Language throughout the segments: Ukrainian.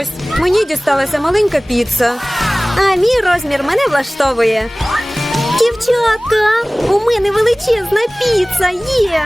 Ось, мені дісталася маленька піца. А мій розмір мене влаштовує. Дівчатка, у мене величезна піца є.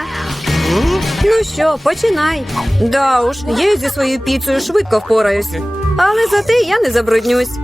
Ну що, починай. Да уж, я зі своєю піцею швидко впораюсь. Але зате я не забруднюсь.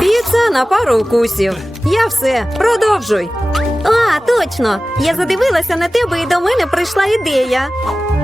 Піца на пару укусів. Я все, продовжуй. А, точно. Я задивилася на тебе і до мене прийшла ідея.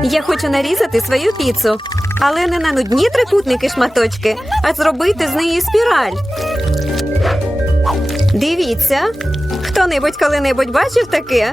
Я хочу нарізати свою піцу, але не на нудні трикутники шматочки, а зробити з неї спіраль. Дивіться, хто-небудь коли-небудь бачив таке?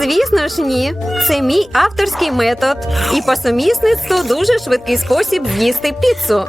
Звісно ж, ні. Це мій авторський метод. І по сумісництву дуже швидкий спосіб з'їсти піцу.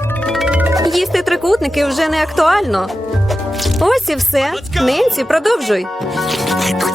Їсти трикутники вже не актуально. Ось і все. Ненці, продовжуй.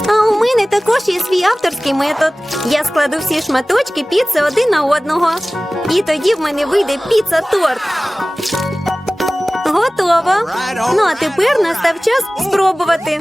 А у мене також є свій авторський метод. Я складу всі шматочки піци один на одного. І тоді в мене вийде піца-торт. Готово. Ну а тепер настав час спробувати.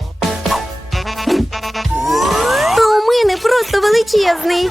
Величезний.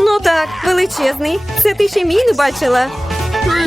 Ну так, величезний. Це ти ще мій не бачила.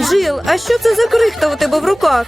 Джил, а що це за крихта у тебе в руках?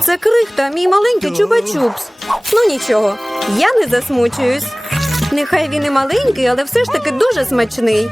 Це крихта, мій маленький чупа-чупс. Ну нічого, я не засмучуюсь. Нехай він і маленький, але все ж таки дуже смачний.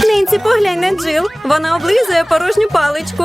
Ненці, поглянь на Джил. Вона облизує порожню паличку.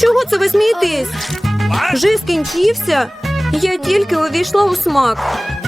Чого це ви смієтесь? Вже скінчився? Я тільки увійшла у смак.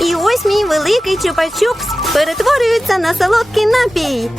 І ось мій великий чупа-чупс перетворюється на солодкий напій.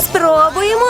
Спробуємо.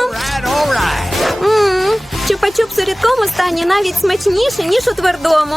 Чупа-чупс у рідкому стані навіть смачніше, ніж у твердому.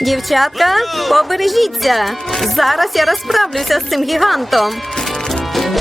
Дівчатка, побережіться. Зараз я розправлюся з цим гігантом.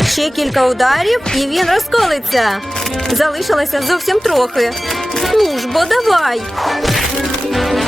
Ще кілька ударів, і він розколиться. Залишилося зовсім трохи. Ну ж бо давай.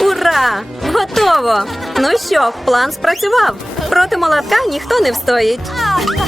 Ура! Готово! Ну що, план спрацював. Проти молотка ніхто не встоїть.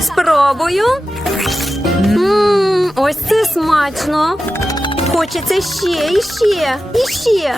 Спробую. Ммм, ось це смачно. Хочеться ще, і ще, і ще.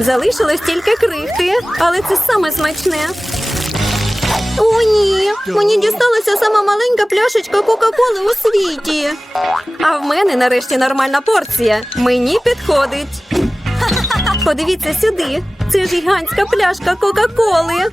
Залишилось тільки крихти, але це саме смачне. О, ні, мені дісталася сама маленька пляшечка Кока-Коли у світі. А в мене нарешті нормальна порція. Мені підходить. Подивіться сюди. Це гігантська пляшка Кока-Коли.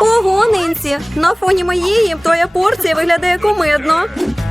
Ого, Ненсі, на фоні моєї твоя порція виглядає кумедно.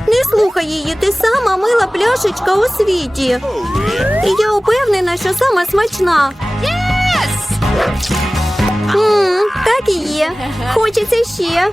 Не слухай її, ти сама мила пляшечка у світі. І я упевнена, що сама смачна. Мм, так і є. Хочеться ще.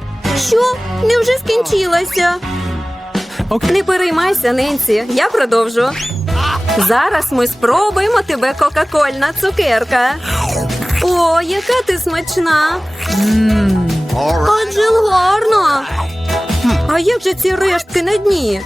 Що? Невже скінчилося? Не переймайся, Ненсі, я продовжу. Зараз ми спробуємо тебе кока-кольна цукерка. О, яка ти смачна! Адже гарно. А як же ці рештки на дні?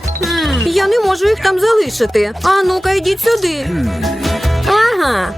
Я не можу їх там залишити. А ну-ка, йдіть сюди. Ага.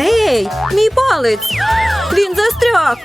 Ей, мій палець. Він застряг.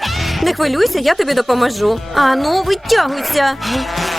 Не хвилюйся, я тобі допоможу. А ну, витягуйся.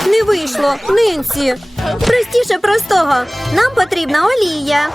Не вийшло, Ненсі. Простіше простого. Нам потрібна олія.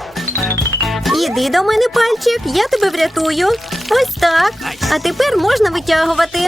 Іди до мене, пальчик, я тебе врятую. Ось так. А тепер можна витягувати.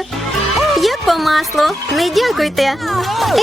Як по маслу. Не дякуйте.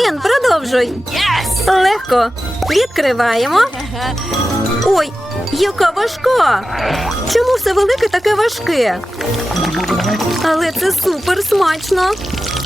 Ен, продовжуй. Легко. Відкриваємо. Ой, яка важка. Чому все велике таке важке? Але це супер смачно.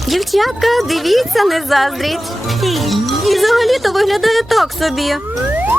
Дівчатка, дивіться, не заздріть. І взагалі-то виглядає так собі.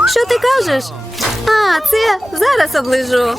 Що ти кажеш? А, це зараз оближу.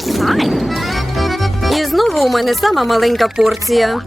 І знову у мене сама маленька порція.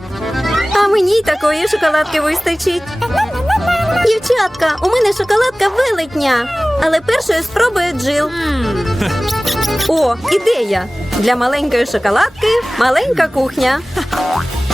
А мені такої шоколадки вистачить. Дівчатка, у мене шоколадка велетня. Але першою спробує Джил. О, ідея! Для маленької шоколадки маленька кухня.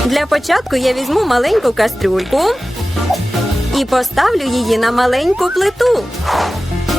Для початку я візьму маленьку кастрюльку і поставлю її на маленьку плиту.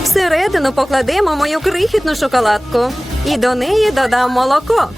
Всередину покладемо мою крихітну шоколадку і до неї додам молоко.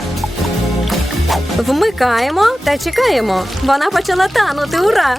Вмикаємо та чекаємо. Вона почала танути. Ура!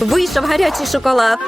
Вийшов гарячий шоколад.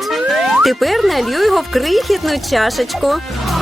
Тепер налью його в крихітну чашечку.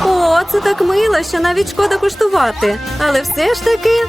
О, це так мило, що навіть шкода куштувати. Але все ж таки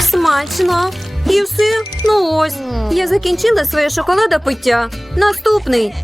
смачно. І все. Ну ось. Я закінчила своє шоколадопиття. Наступний.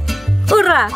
Ура!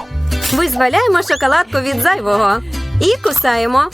Визволяємо шоколадку від зайвого. І кусаємо.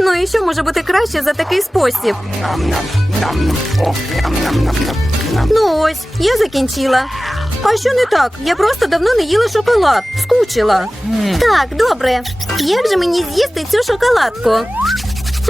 Ну і що може бути краще за такий спосіб? Ну ось, я закінчила. А що не так? Я просто давно не їла шоколад. Скучила. Так, добре. Як же мені з'їсти цю шоколадку?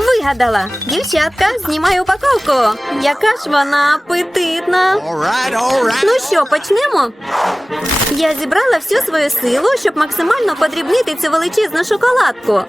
Вигадала. Дівчатка, знімаю упаковку. Яка ж вона апетитна. All right, all right. Ну що, почнемо? Я зібрала всю свою силу, щоб максимально подрібнити цю величезну шоколадку.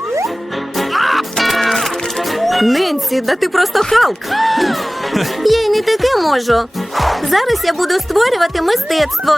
Ненсі, да ти просто Халк. Я й не таке можу. Зараз я буду створювати мистецтво.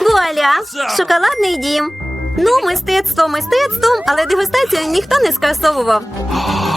Вуаля! Шоколадний дім. Ну, мистецтво мистецтвом, але дегустацію ніхто не скасовував.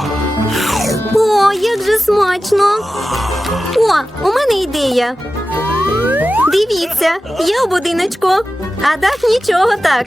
О, як же смачно! О, у мене ідея. Дивіться, я у будиночку, а дах нічого так.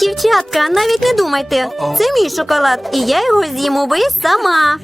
Дівчатка, навіть не думайте. Це мій шоколад, і я його з'їм увесь сама.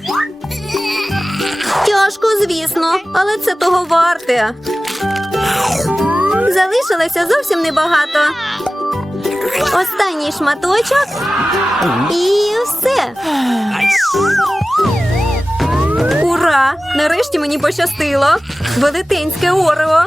Тяжко, звісно, але це того варте. Залишилося зовсім небагато. Останній шматочок і все. Ура! Нарешті мені пощастило. Велетенське орео.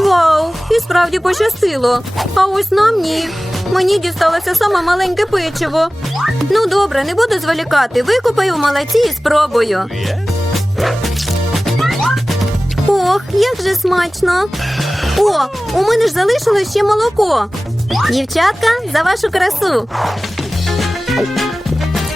Вау! І справді пощастило. А ось нам ні. Мені дісталося саме маленьке печиво. Ну добре, не буду зволікати. Викупаю в і спробую. Ох, як же смачно. О, у мене ж залишилось ще молоко. Дівчатка, за вашу красу.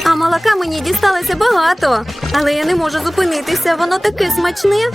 А молока мені дісталося багато, але я не можу зупинитися, воно таке смачне.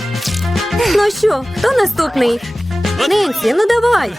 Ну що, хто наступний? Ненсі, ну давай.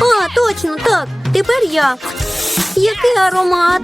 А, точно, так. Тепер я. Який аромат.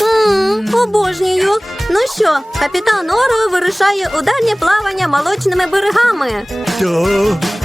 Мм, обожнюю. Ну що, капітан Оро вирушає у дальнє плавання молочними берегами.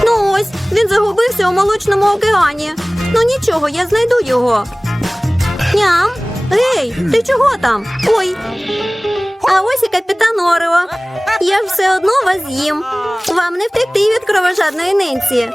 Ну ось, він загубився у молочному океані. Ну нічого, я знайду його. Ням. Гей, ти чого там? Ой. А ось і капітан Орео. Я ж все одно вас з'їм. Вам не втекти від кровожадної ненці.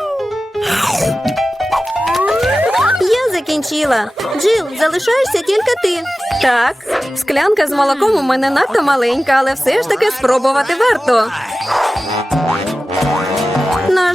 Я закінчила. Джил, залишаєшся тільки ти. Так, склянка з молоком у мене надто маленька, але все ж таки спробувати варто.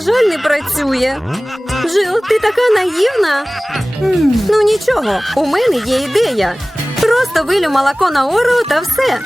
Жаль, не працює. Жил, ти така наївна. Ну нічого, у мене є ідея. Просто вилю молоко на ору та все.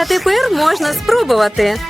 А тепер можна спробувати.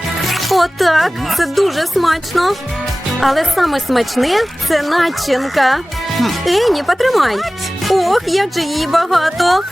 Отак, це дуже смачно. Але саме смачне це начинка. Ені, потримай. Ох, як же її багато.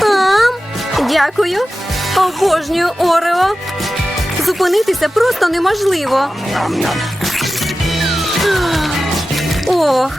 Ам, дякую. Обожнюю Орео. Зупинитися просто неможливо. Ох,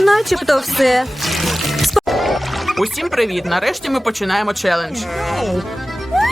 начебто все. Усім привіт! Нарешті ми починаємо челендж.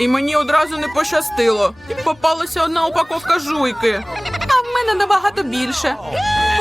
І мені одразу не пощастило. Попалася одна упаковка жуйки. А в мене набагато більше.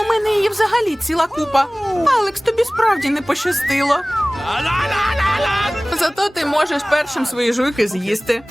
У мене її взагалі ціла купа. Алекс, тобі справді не пощастило. Зато ти можеш першим свої жуйки з'їсти.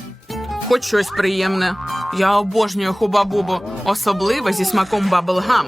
Хоч щось приємне. Я обожнюю хуба-бубу, особливо зі смаком баблгам.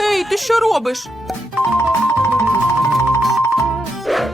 Ей, ти що робиш?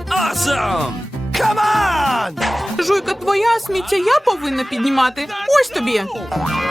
Awesome! Come on! Жуйка твоя, сміття я повинна піднімати. Ось тобі.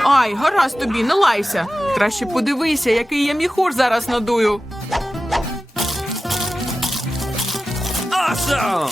Ай, гаразд тобі, не лайся. Краще подивися, який я міхур зараз надую. Awesome!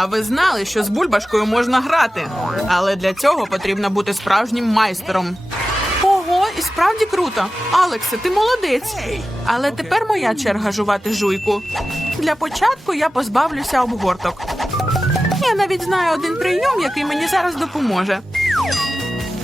А ви знали, що з бульбашкою можна грати, але для цього потрібно бути справжнім майстером. Ого, і справді круто. Алексе, ти молодець. Але тепер моя черга жувати жуйку. Для початку я позбавлюся обгорток. Я навіть знаю один прийом, який мені зараз допоможе.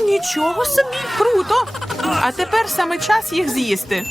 Нічого собі, круто! А тепер саме час їх з'їсти.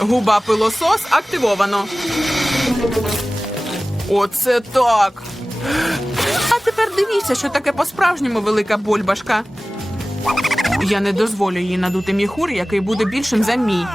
Губа пилосос активовано. Оце так. А тепер дивіться, що таке по-справжньому велика бульбашка. Я не дозволю їй надути міхур, який буде більшим за мій.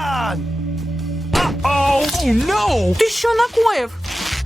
Ти що накоїв?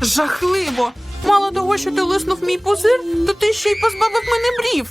Жахливо. Мало того, що ти лиснув мій пузир, то ти ще й позбавив мене брів.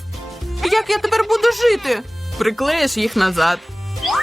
Як я тепер буду жити? Приклеїш їх назад.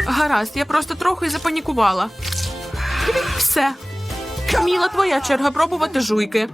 Гаразд, я просто трохи запанікувала. Все. Міла, твоя черга пробувати жуйки.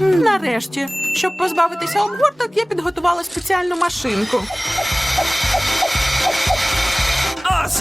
Нарешті, щоб позбавитися обгорток, я підготувала спеціальну машинку.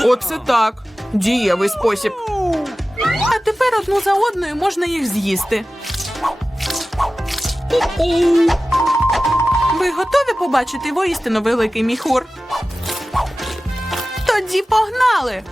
Оце так. Дієвий спосіб. А тепер одну за одною можна їх з'їсти. Ви готові побачити воістину великий міхур? Тоді погнали.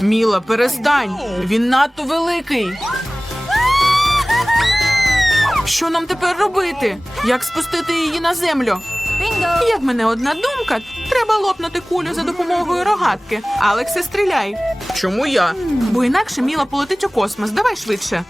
Міла, перестань. Він надто великий. Що нам тепер робити? Як спустити її на землю? В мене одна думка. Треба лопнути кулю за допомогою рогатки. Алексе, стріляй. Чому я? Бо інакше Міла полетить у космос. Давай швидше.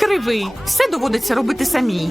Кривий. Все доводиться робити самій.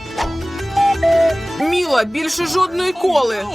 Міла, більше жодної коли.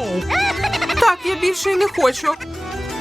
Так, я більше й не хочу.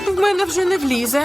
В мене вже не влізе.